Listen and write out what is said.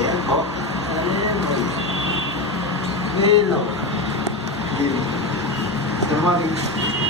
tiempo haremos de los demonios.